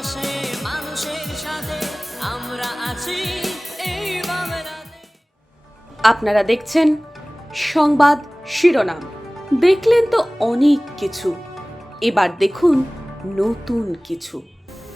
পাশে মানুষের সাথে আমরা আছি। এই আপনারা দেখছেন সংবাদ শিরোনাম। দেখলেন তো অনেক কিছু। এবার দেখুন নতুন কিছু।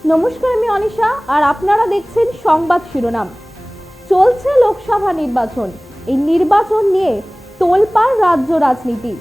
নমস্কার আমি অনিশা আর আপনারা দেখছেন সংবাদ শিরোনাম। চলছে লোকসভা নির্বাচন। এই নির্বাচন নিয়ে তোলপাড় রাজ্য রাজনীতি।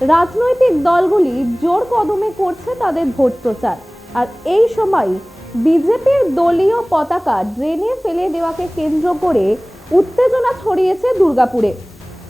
রাজনৈতিক দলগুলি জোর কদমে করছে তাদের ভোট প্রচার। আর এই সময় বিজেপির দলীয় পতাকা ড্রেনে ফেলে দেওয়াকে কেন্দ্র করে উত্তেজনা ছড়িয়েছে দুর্গাপুরে।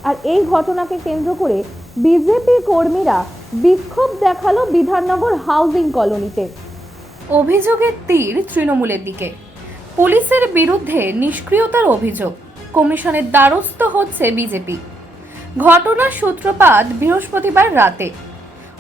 আর এই ঘটনাকে কেন্দ্র করে বিজেপি কর্মীরা বিক্ষোভ দেখাল বিধাননগর হাউজিং কলোনিতে। অভিযোগের তীর তৃণমূলের দিকে। পুলিশের বিরুদ্ধে নিষ্ক্রিয়তার অভিযোগ। কমিশনের দ্বারস্থ হচ্ছে বিজেপি। ঘটনার সূত্রপাত বৃহস্পতিবার রাতে।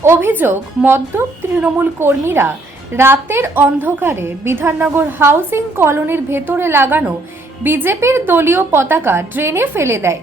অভিযোগ, মদ্যপ তৃণমূল কর্মীরা রাতের অন্ধকারে বিধাননগর হাউসিং কলোনির ভেতরে লাগানো বিজেপির দলীয় পতাকা ড্রেনে ফেলে দেয়।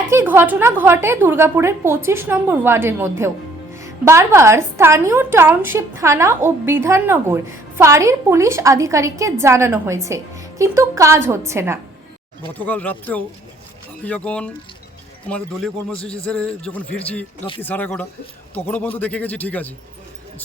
একই ঘটনা ঘটে দুর্গাপুরের পঁচিশ নম্বর ওয়ার্ডের মধ্যেও। বারবার স্থানীয় টাউনশিপ থানা ও বিধাননগর ফাঁড়ির পুলিশ আধিকারিককে জানানো হয়েছে, কিন্তু কাজ হচ্ছে না। গতকাল রাত্রেও আমি যখন আমাদের দলীয় কর্মসূচি সেরে যখন ফিরছি রাত্রি সাড়ে এগারোটা, তখনও পর্যন্ত দেখে গেছি ঠিক আছে।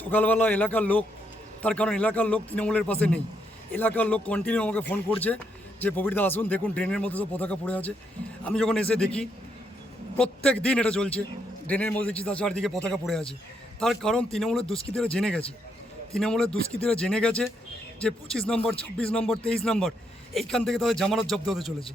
সকালবেলা এলাকার লোক তার কারণ এলাকার লোক তৃণমূলের পাশে নেই। এলাকার লোক কন্টিনিউ আমাকে ফোন করছে যে প্রবীরদা আসুন, দেখুন ড্রেনের মধ্যে সব পতাকা পড়ে আছে। আমি যখন এসে দেখি, প্রত্যেক দিন এটা চলছে। ড্রেনের মধ্যে দেখছি তার চারদিকে পতাকা পড়ে আছে। তার কারণ তৃণমূলের দুষ্কৃতীরা জেনে গেছে। তৃণমূলের দুষ্কৃতীরা জেনে গেছে যে, পঁচিশ নম্বর, ছাব্বিশ নম্বর, তেইশ নম্বর, এইখান থেকে তাদের জামানত জব্দ হতে চলেছে।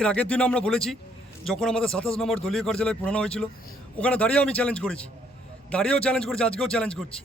এর আগের দিন আমরা বলেছি, যখন আমাদের সাতাশ নম্বর দলীয় কার্যালয় পুরানো হয়েছিল, ওখানে দাঁড়িয়েও আমি চ্যালেঞ্জ করেছি। দাঁড়িয়েও চ্যালেঞ্জ করেছি, আজকেও চ্যালেঞ্জ করছি।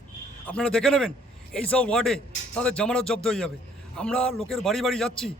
আপনারা দেখে নেবেন এই সব ওয়ার্ডে তাদের জামানত জব্দ হয়ে যাবে। আমরা লোকের বাড়ি বাড়ি যাচ্ছি।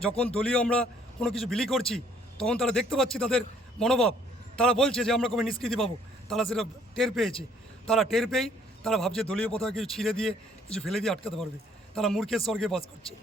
যখন দলীয় আমরা কোনো কিছু বিলি করছি, তখন তারা দেখতে পাচ্ছি তাদের মনোভাব। তারা বলছে যে আমরা কবে নিষ্কৃতি পাবো। তারা সেটা টের পেয়েছে। তারা টের পেয়েই তারা ভাবছে দলীয় পতাকা কিছু ছিঁড়ে দিয়ে, কিছু ফেলে দিয়ে আটকাতে পারবে। তারা মূর্খের স্বর্গে বাস করছে।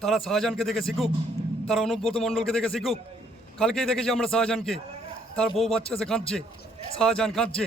তারা শাহজাহানকে দেখে শিখুক। তারা অনুব্রত মণ্ডলকে দেখে শিখুক। কালকেই দেখেছি আমরা শাহজাহানকে। তার বউ বাচ্চা সে কাঁদছে। শাহজাহান কাঁদছে।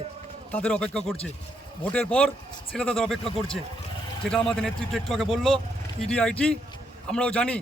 তাদের অপেক্ষা করছে। ভোটের পর সেটা তাদের অপেক্ষা করছে। যেটা আমাদের নেতৃত্ব একটু আগে বলল ইডিআইটি আমরাও জানি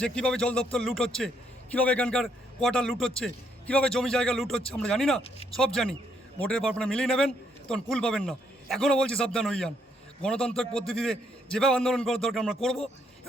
যে কীভাবে জল দপ্তর লুট হচ্ছে, কীভাবে এখানকার কোয়ার্টার লুট হচ্ছে, কীভাবে জমি জায়গা লুট হচ্ছে, আমরা জানি না, সব জানি। ভোটের পর আপনারা মিলিয়ে নেবেন, তখন কুল পাবেন না। এখনও বলছি সাবধান হয়ে যান। গণতান্ত্রিক পদ্ধতিতে যেভাবে আন্দোলন করার দরকার আমরা করব,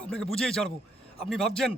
আপনাকে বুঝিয়েই ছাড়বো। আপনি ভাবছেন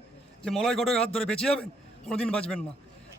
যে মলয় ঘটকের হাত ধরে বেঁচে যাবেন? কোনো দিন বাঁচবেন না।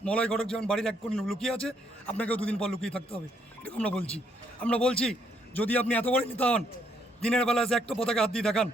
মলয় ঘটক যখন বাড়ির এক কোণ লুকিয়ে আছে, আপনাকেও দুদিন পর লুকিয়ে থাকতে হবে। এরকম আমরা বলছি। আমরা বলছি, যদি আপনি এত বড় নেতা হন দিনের বেলা এসে একটা পতাকা হাত দিয়ে দেখান।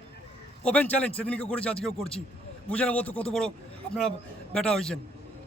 ওপেন চ্যালেঞ্জ সেদিনকে করেছি, আজকেও করছি। বুঝে নেব তো কত বড় আপনারা ব্যাটা হয়েছেন।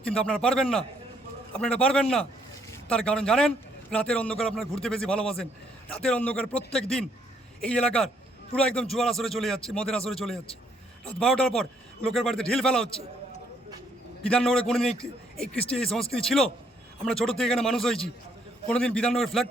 কিন্তু আপনারা পারবেন না। আপনারা পারবেন না। তার কারণ জানেন, রাতের অন্ধকার আপনারা ঘুরতে বেশি ভালোবাসেন। রাতের অন্ধকার প্রত্যেক দিন এই এলাকার পুরো একদম জোয়ার আসরে চলে যাচ্ছে, মদের আসরে চলে যাচ্ছে। রাত বারোটার পর লোকের বাড়িতে ঢিল ফেলা হচ্ছে। বিধাননগরে কোনোদিন এই কৃষ্টি এই সংস্কৃতি ছিল? আমরা ছোটো থেকে এখানে মানুষ হয়েছি। কোনোদিন বিধাননগরের ফ্ল্যাগ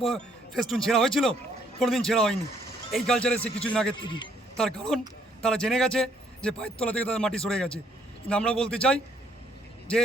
ফেস্টুন ছেঁড়া হয়েছিল? কোনোদিন ছেঁড়া হয়নি। এই কালচারে সে কিছুদিন আগের থেকে তার কারণ, তারা জেনে গেছে যে পায়ের তলা থেকে তাদের মাটি সরে গেছে। কিন্তু আমরা বলতে চাই যে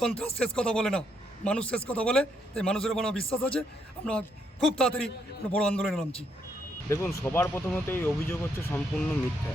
সন্ত্রাস শেষ কথা বলে না। মানুষ শেষ কথা বলে, তাই মানুষের উপর আমার বিশ্বাস আছে। আমরা খুব তাড়াতাড়ি বড় আন্দোলনে নামছি। দেখুন, সবার প্রথমত এই অভিযোগ হচ্ছে সম্পূর্ণ মিথ্যা।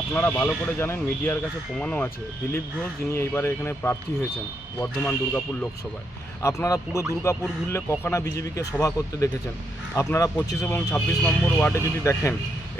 আপনারা ভালো করে জানেন, মিডিয়ার কাছে প্রমাণও আছে। দিলীপ ঘোষ, যিনি এইবারে এখানে প্রার্থী হয়েছেন বর্ধমান দুর্গাপুর লোকসভায়। আপনারা পুরো দুর্গাপুর ঘুরলে কখনা বিজেপিকে সভা করতে দেখেছেন। আপনারা পঁচিশ এবং ছাব্বিশ নম্বর ওয়ার্ডে যদি দেখেন,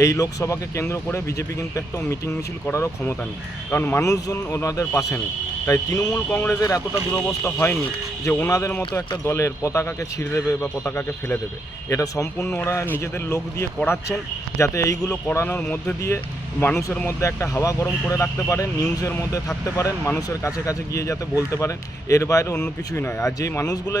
এই লোকসভাকে কেন্দ্র করে বিজেপি কিন্তু একটা মিটিং মিছিল করারও ক্ষমতা নেই, কারণ মানুষজন ওনাদের পাশে নেই। তাই তৃণমূল কংগ্রেসের এতটা দুরবস্থা হয়নি যে ওনাদের মতো একটা দলের পতাকাকে ছিঁড়ে দেবে বা পতাকাকে ফেলে দেবে। এটা সম্পূর্ণ ওরা নিজেদের লোক দিয়ে করাচ্ছেন, যাতে এইগুলো করানোর মধ্যে দিয়ে মানুষের মধ্যে একটা হাওয়া গরম করে রাখতে পারেন, নিউজের মধ্যে থাকতে পারেন, মানুষের কাছে কাছে গিয়ে যাতে বলতে পারেন, এর বাইরে অন্য কিছুই নয়। আর যে মানুষগুলো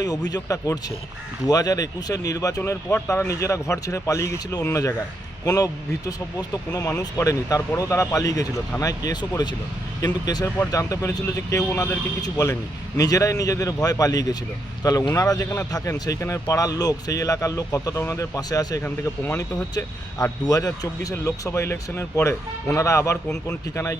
এই অভিযোগটা করছে, দু হাজার একুশের নির্বাচনের পর তারা নিজেরা ঘর ছেড়ে পালিয়ে গেছিল অন্য জায়গায়। কোনো ভীত সাব্যস্ত কোনো মানুষ করেনি, তারপরেও তারা পালিয়ে গেছিল, থানায় কেসও করেছিল। কিন্তু কেসের পর জানতে পেরেছিল যে কেউ ওনাদেরকে কিছু বলেনি, নিজেরাই নিজেদের ভয় পালিয়ে গেছিল। তাহলে ওনারা যেখানে থাকেন সেইখানের পাড়ার লোক, সেই এলাকার লোক কতটা ওনাদের পাশে আছে এখান থেকে প্রমাণিত হচ্ছে। আর দু হাজার চব্বিশের লোকসভা ইলেকশনের পরে ওনারা আবার কোন কোন ঠিকানায়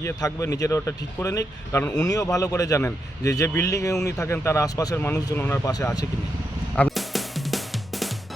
গিয়ে থাকবে নিজেরা ওটা ঠিক করে নিক, কারণ উনিও ভালো করে জানেন যে যে বিল্ডিংয়ে উনি থাকেন, তার আশপাশের মানুষজন ওনার পাশে আছে কি না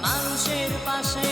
মানুষের পাশে